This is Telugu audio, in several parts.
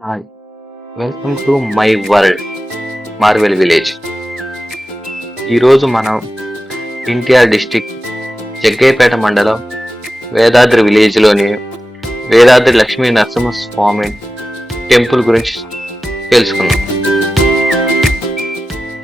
Hi welcome to my world marvel village ఈరోజు మనం ఎన్టీఆర్ డిస్టిక్ జగ్గయ్యపేట మండలం వేదాద్రి విలేజ్లోని వేదాద్రి లక్ష్మీ నరసింహస్వామి టెంపుల్ గురించి తెలుసుకుందాం.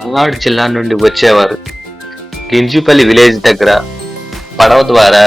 పల్నాడు జిల్లా నుండి వచ్చేవారు గింజుపల్లి విలేజ్ దగ్గర పడవ ద్వారా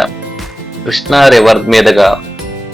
కృష్ణా రివర్ మీదుగా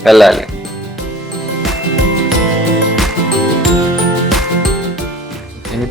వెళ్ళాలి.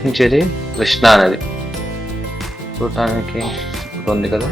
ప్రవహించేది కృష్ణా నది చూడటానికి ఉంది కదా.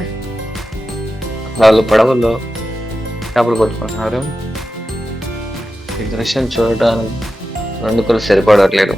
వాళ్ళు పడవల్లో చేపలు పట్టుకుంటున్నారు. ఈ దృశ్యం చూడటానికి రెండు కూడా సరిపడట్లేదు.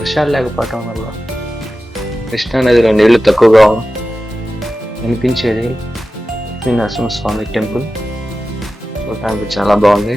వర్షాలు లేకపోవటం వల్ల కృష్ణా నదిలో నీళ్ళు తక్కువగా వినిపించేది శ్రీ నరసింహస్వామి టెంపుల్. చూడటానికి చాలా బాగుంది.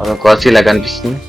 మనం కాసి ఇలా కనిపిస్తుంది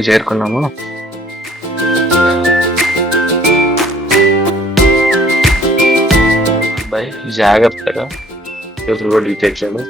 చేరుకున్నాము. అబ్బాయి జాగ్రత్తగా చేతులు కూడా తెచ్చాడు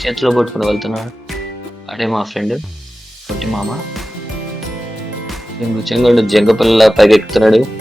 చేతిలో పట్టుకుని వెళ్తున్నాడు. అడే మా ఫ్రెండ్ పొట్టి మామ. జంగు చెంగుడు జంగపల్ల పిల్లల పైకెక్కుతున్నాడు.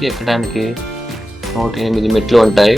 పైకి ఎక్కడానికి నూట ఎనిమిది మెట్లు ఉంటాయి.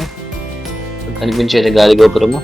కనిపించేది గాలి గోపురము.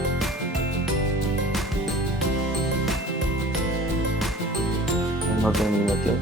నూట ఎనిమిది మెట్లు.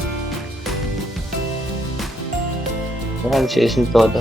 అది చేసిన తర్వాత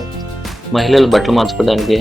మహిళలు బట్టలు మార్చుకోవడానికి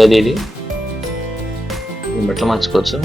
గది ఇది. బట్టలు మార్చుకోవచ్చు.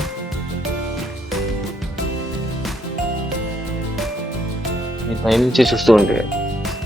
పైనుంచి చూస్తూ ఉంటే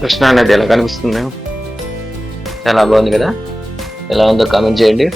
కృష్ణా నది ఎలా కనిపిస్తుంది. చాలా బాగుంది కదా? ఎలా ఉందో కామెంట్ చేయండి.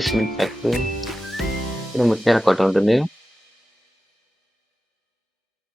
సిమెంట్ ఫ్యాక్టరీ ఇక్కడ ముత్యాల కోట ఉంటుంది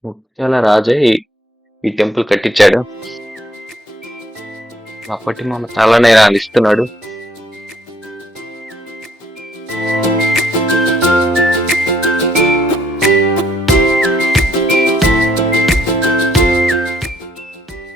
ముత్యాల రాజే ఈ ఈ టెంపుల్ కట్టించాడు. అప్పటి మన తలనే ఇస్తున్నాడు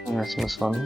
నరసింహస్వామి.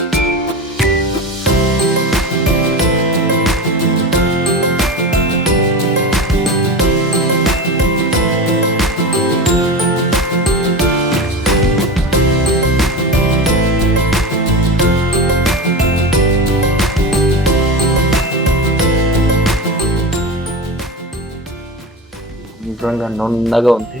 నున్నగా ఉంది.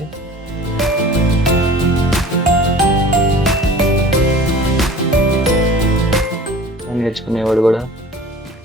నేర్చుకునేవాడు కూడా?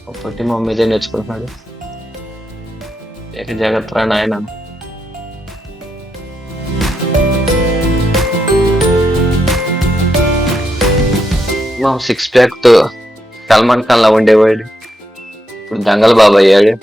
ఒకటి మా మీదే నేర్చుకుంటున్నాడు. ఏక జాగ్రత్త నాయన? మా సిక్స్ ప్యాక్తో సల్మాన్ ఖాన్ లా ఉండేవాడు. ఇప్పుడు దంగల్ బాబు అయ్యాడు.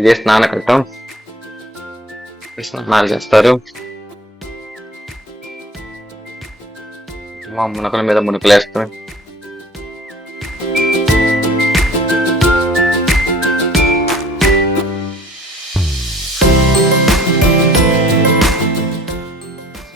ఇదే స్నానకట్టం స్నానాలు చేస్తారు మా మునకల మీద మునకలేస్తారు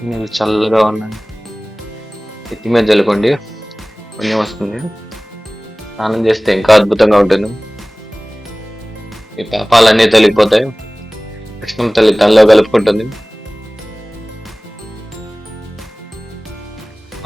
నీళ్ళు చల్లగా ఉన్నాయి. ఎత్తి మీద చల్లుకోండి పుణ్యం వస్తుంది. స్నానం చేస్తే ఇంకా అద్భుతంగా ఉంటుంది. ఈ పాపాలన్నీ తొలగిపోతాయి. కృష్ణం తల్లి తనలో కలుపుకుంటుంది.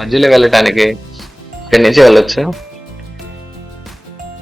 మధ్యలో వెళ్ళటానికి ఇక్కడి నుంచి వెళ్ళొచ్చు?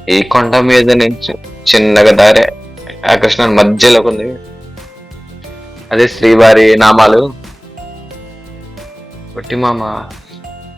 ఈ కొండ మీద నుంచి చిన్నగా దారి ఆ కృష్ణ మధ్యలోకి ఉంది. అదే శ్రీవారి నామాలు. పొట్టి మామ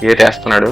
ఏరేస్తున్నాడు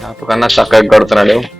చేప కన్నా చక్కగా కొడుతున్నాడు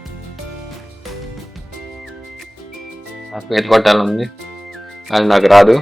నాకు ఈత కొట్టాలని అది నాకు రాదు.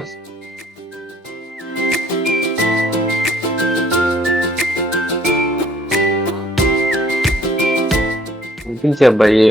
కనిపించే అబ్బాయి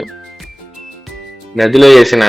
నదిలో వేసిన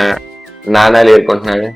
నాణాలు ఏరుకుంటున్నాడు.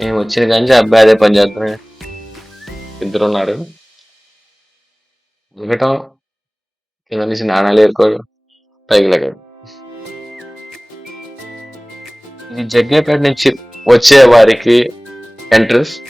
మేము వచ్చిన కానీ అబ్బాయి అదే పని చేస్తున్నాడు. ఇద్దరు ఉన్నారు దిగటం కింద నుంచి నాణాలు ఏరుకోవడం పైకి లెగడం. ఇది జగ్గేపేట నుంచి వచ్చే వారికి ఎంట్రన్స్.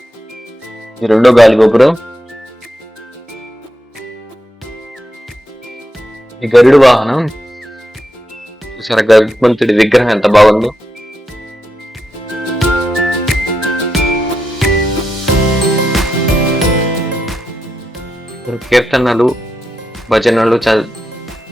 ఈ రెండో గాలి గోపురం. ఈ గరుడు వాహనం. చూసారా గరుత్మంతుడి విగ్రహం ఎంత బాగుందో. కీర్తనలు భజనలు చ-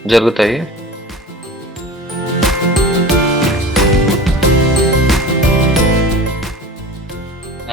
జరుగుతాయి.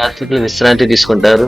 యాత్రికులు విశ్రాంతి తీసుకుంటారు.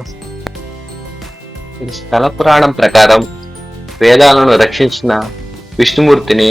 స్థల పురాణం ప్రకారం వేదాలను రక్షించిన విష్ణుమూర్తిని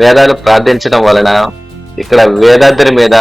వేదాలు ప్రార్థించడం వలన ఇక్కడ వేదాద్రి మీద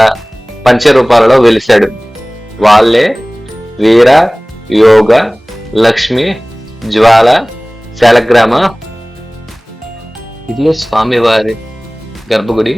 పంచరూపాలలో వెలిశాడు. వాళ్ళే వీర యోగ లక్ష్మి జ్వాల శాలగ్రామ ఇది స్వామివారి గర్భగుడి.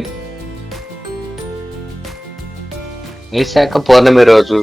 వైశాఖ పౌర్ణమి రోజు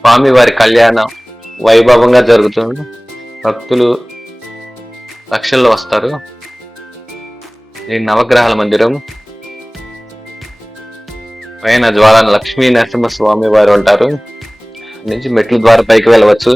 స్వామివారి కళ్యాణం వైభవంగా జరుగుతుంది. భక్తులు లక్షల్లో వస్తారు. ఈ నవగ్రహాల మందిరం. పైన జ్వాల లక్ష్మీ నరసింహ స్వామి వారు ఉంటారు. నుంచి మెట్ల ద్వారా పైకి వెళ్ళవచ్చు.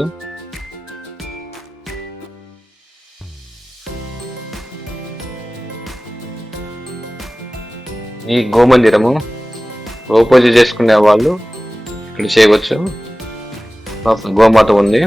ఈ గోమందిరము గోపూజ చేసుకునే వాళ్ళు ఇక్కడ చేయవచ్చు. లోపల గోమాత ఉంది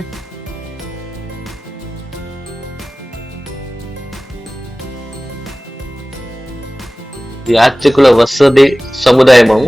యాత్రికుల వసతి సముదాయము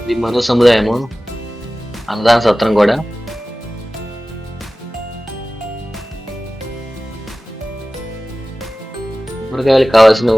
ఇది మరో సముదాయము అన్నదాన సత్రం కూడా కొబ్బరికాయలు కావాల్సిన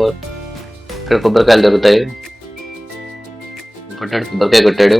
ఇక్కడ కొబ్బరికాయలు దొరుకుతాయి. కొట్టాడు కొబ్బరికాయ కొట్టాడు.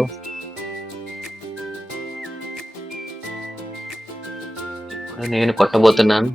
ఇప్పుడు నేను కొట్టబోతున్నాను.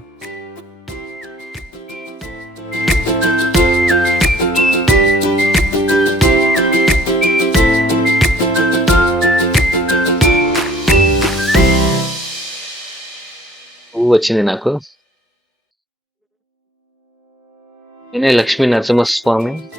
పువ్వు వచ్చింది నాకు. నేనే లక్ష్మీ నరసింహస్వామి.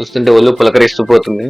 చూస్తుంటే ఒళ్ళు పులకరిస్తూ పోతుంది.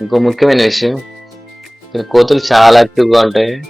ఇంకో ముఖ్యమైన విషయం ఇక్కడ కోతులు చాలా యాక్టివ్గా ఉంటాయి.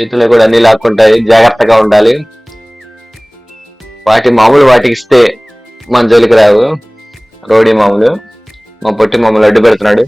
చేతుల్లో కూడా అన్ని లాక్కుంటాయి జాగ్రత్తగా ఉండాలి. వాటి మామూలు వాటికి ఇస్తే మన జోలికి రావు. రోడీ మామూలు. మా పొట్టి మామూలు అడ్డు పెడుతున్నాడు.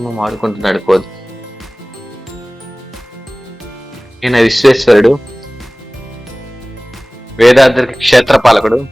మాడుకుంటున్నాడు ఆడుకుంటున్నాడు ఈయన విశ్వేశ్వరుడు వేదాద్రికి క్షేత్రపాలకుడు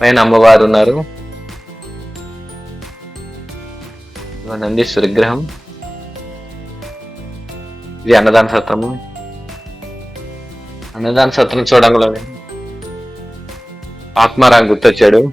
పైన అమ్మవారు ఉన్నారు. నందీశ్వర విగ్రహం. ఇది అన్నదాన సత్రము. అన్నదాన సత్రం చూడంలో ఆత్మారాం గుర్తొచ్చాడు.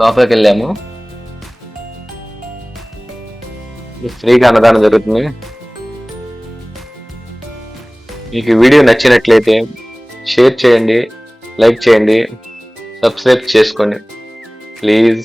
లోపలికి వెళ్ళాము. ఇది ఫ్రీగా అన్నదానం జరుగుతుంది. మీకు వీడియో నచ్చినట్లయితే షేర్ చేయండి లైక్ చేయండి సబ్స్క్రైబ్ చేసుకోండి. ప్లీజ్.